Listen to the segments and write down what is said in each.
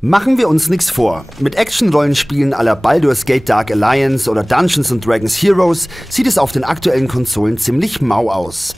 Machen wir uns nichts vor. Mit Action-Rollenspielen aller Baldur's Gate Dark Alliance oder Dungeons Dragons Heroes sieht es auf den aktuellen Konsolen ziemlich mau aus.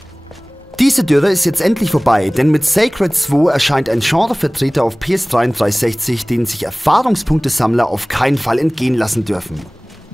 Diese Dürre ist jetzt endlich vorbei, denn mit Sacred 2 erscheint ein Genrevertreter auf PS3 und 360, den sich Erfahrungspunktesammler auf keinen Fall entgehen lassen dürfen.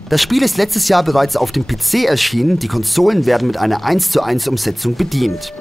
Das Spiel ist letztes Jahr bereits auf dem PC erschienen, die Konsolen werden mit einer 1 zu 1 Umsetzung bedient.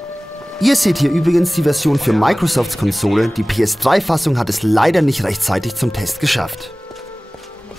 Ihr seht hier übrigens die Version für Microsofts Konsole, die PS3-Fassung hat es leider nicht rechtzeitig zum Test geschafft.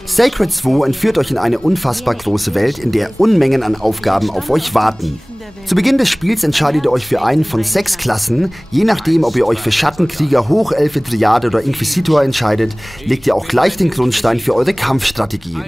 Sacred 2 entführt euch in eine unfassbar große Welt, in der Unmengen an Aufgaben auf euch warten. Zu Beginn des Spiels entscheidet ihr euch für einen von sechs Klassen. Je nachdem, ob ihr euch für Schattenkrieger, Hochelfe, Triade oder Inquisitor entscheidet, legt ihr auch gleich den Grundstein für eure Kampfstrategie.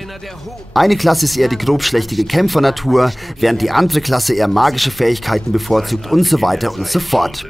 Eine Klasse ist eher die grobschlächtige Kämpfernatur, während die andere Klasse eher magische Fähigkeiten bevorzugt und so weiter und so fort.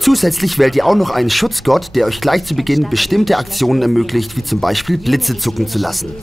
Zusätzlich wählt ihr auch noch einen Schutzgott, der euch gleich zu Beginn bestimmte Aktionen ermöglicht, wie zum Beispiel Blitze zucken zu lassen.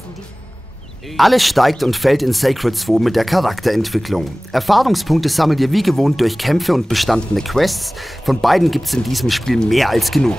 Alles steigt und fällt in Sacred 2 mit der Charakterentwicklung. Erfahrungspunkte sammelt ihr wie gewohnt durch Kämpfe und bestandene Quests. Von beiden gibt es in diesem Spiel mehr als genug.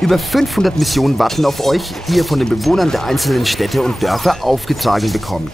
Über 500 Missionen warten auf euch, die ihr von den Bewohnern der einzelnen Städte und Dörfer aufgetragen bekommt.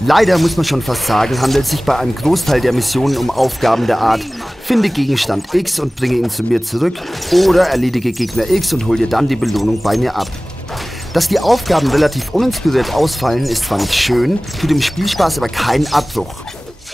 Leider muss man schon fast sagen, handelt es sich bei einem Großteil der Missionen um Aufgaben der Art Finde Gegenstand X und bringe ihn zu mir zurück oder erledige Gegner X und hol dir dann die Belohnung bei mir ab. Dass die Aufgaben relativ uninspiriert ausfallen, ist zwar nicht schön, tut dem Spielspaß aber keinen Abbruch.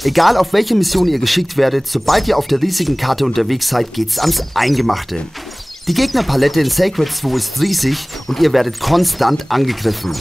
Egal auf welche Mission ihr geschickt werdet, sobald ihr auf der riesigen Karte unterwegs seid, geht's ans Eingemachte. Die Gegnerpalette in Sacred 2 ist riesig und ihr werdet konstant angegriffen.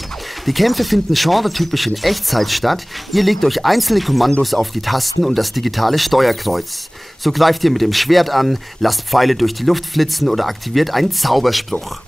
Die Kämpfe finden genretypisch in Echtzeit statt. Ihr legt euch einzelne Kommandos auf die Tasten und das digitale Steuerkreuz. So greift ihr mit dem Schwert an, lasst Pfeile durch die Luft flitzen oder aktiviert einen Zauberspruch.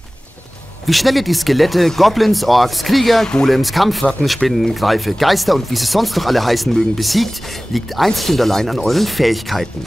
Wie schnell ihr die Skelette, Goblins, Orks, Krieger, Golems, Kampfratten, Spinnen, Greife, Geister und wie sie sonst noch alle heißen mögen besiegt, liegt einzig und allein an euren Fähigkeiten.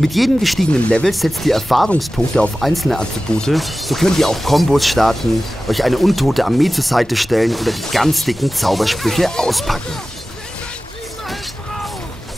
Mit jedem gestiegenen Level setzt ihr Erfahrungspunkte auf einzelne Attribute, so könnt ihr auch Kombos starten, euch eine untote Armee zur Seite stellen oder die ganz dicken Zaubersprüche auspacken.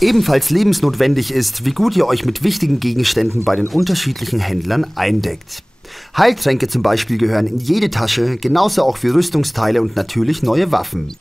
Ebenfalls lebensnotwendig ist, wie gut ihr euch mit wichtigen Gegenständen bei den unterschiedlichen Händlern eindeckt. Heiltränke zum Beispiel gehören in jede Tasche, genauso auch wie Rüstungsteile und natürlich neue Waffen.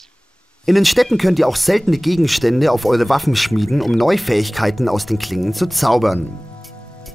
In den Städten könnt ihr auch seltene Gegenstände auf eure Waffen schmieden, um Neufähigkeiten aus den Klingen zu zaubern.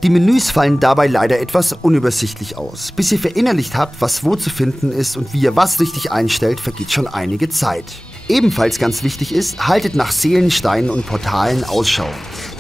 Die Menüs fallen dabei leider etwas unübersichtlich aus. Bis ihr verinnerlicht habt, was wo zu finden ist und wie ihr was richtig einstellt, vergeht schon einige Zeit. Ebenfalls ganz wichtig ist, haltet nach Seelensteinen und Portalen Ausschau.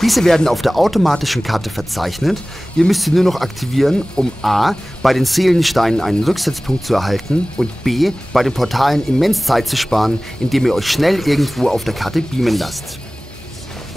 Diese werden auf der automatischen Karte verzeichnet. Ihr müsst sie nur noch aktivieren, um a. bei den Seelensteinen einen Rücksetzpunkt zu erhalten und b. bei den Portalen immens Zeit zu sparen, indem ihr euch schnell irgendwo auf der Karte beamen lasst.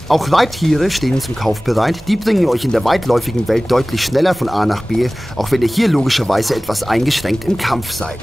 Auch Reittiere stehen zum Kauf bereit. Die bringen euch in der weitläufigen Welt deutlich schneller von A nach B, auch wenn ihr hier logischerweise etwas eingeschränkt im Kampf seid.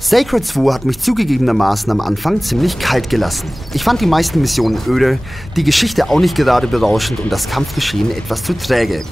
Sacred 2 hat mich zugegebenermaßen am Anfang ziemlich kalt gelassen. Ich fand die meisten Missionen öde, die Geschichte auch nicht gerade berauschend und das Kampfgeschehen etwas zu träge.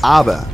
Aber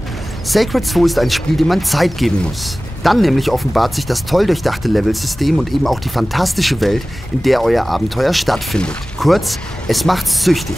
Sacred 2 ist ein Spiel, dem man Zeit geben muss. Dann nämlich offenbart sich das toll durchdachte Levelsystem und eben auch die fantastische Welt, in der euer Abenteuer stattfindet. Kurz, es macht süchtig.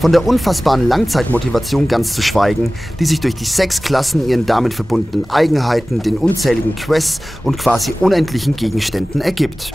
Von der unfassbaren Langzeitmotivation ganz zu schweigen, die sich durch die sechs Klassen, ihren damit verbundenen Eigenheiten, den unzähligen Quests und quasi unendlichen Gegenständen ergibt.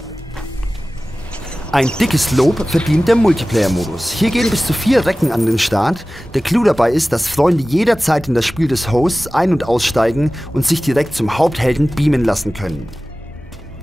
Ein dickes Lob verdient der Multiplayer-Modus. Hier gehen bis zu vier Recken an den Start. Der Clou dabei ist, dass Freunde jederzeit in das Spiel des Hosts ein- und aussteigen und sich direkt zum Haupthelden beamen lassen können.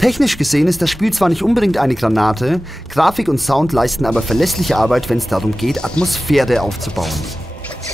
Technisch gesehen ist das Spiel zwar nicht unbedingt eine Granate, Grafik und Sound leisten aber verlässliche Arbeit, wenn es darum geht, Atmosphäre aufzubauen.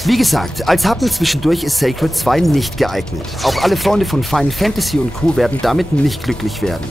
Wie gesagt, als Happen zwischendurch ist Sacred 2 nicht geeignet. Auch alle Freunde von Final Fantasy und Co. werden damit nicht glücklich werden.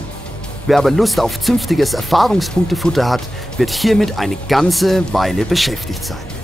Wer aber Lust auf zünftiges Erfahrungspunktefutter hat, wird hiermit eine ganze Weile beschäftigt sein.